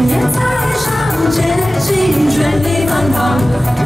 谎言在上，接近全力反抗，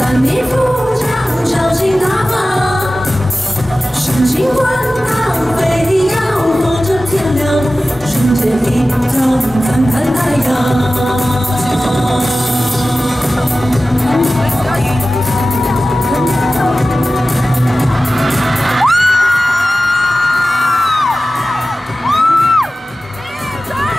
烂泥扶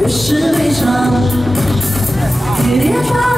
越是悲伤，跌跌撞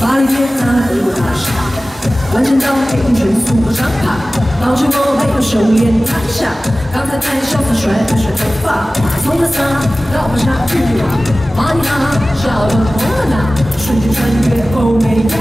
巴黎铁塔飞过大厦，完成到黑拳速度上爬，抱着我没有手眼台下，刚才太潇洒甩了甩头发，从拉萨到巴沙日瓦，马尼拉找到红了那，瞬间穿越欧美亚，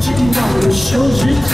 只忘了手指甲，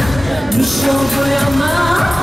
你受得了吗？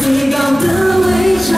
最高的围墙，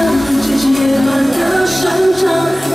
激情野蛮的生长，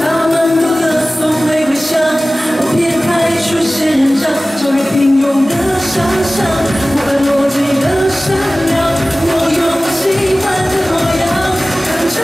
他们都歌颂玫瑰香，我撇开出现人长，超越平庸的想象，不按逻辑的善良，我用我喜欢的模样歌唱。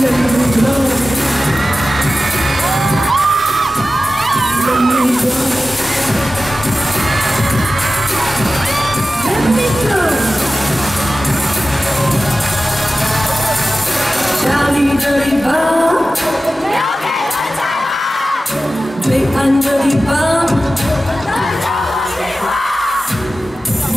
Let me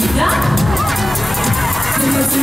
天大地大，最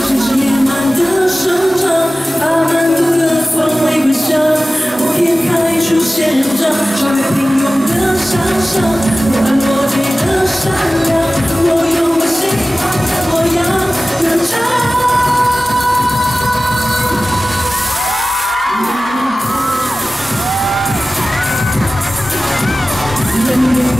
高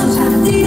sunshine.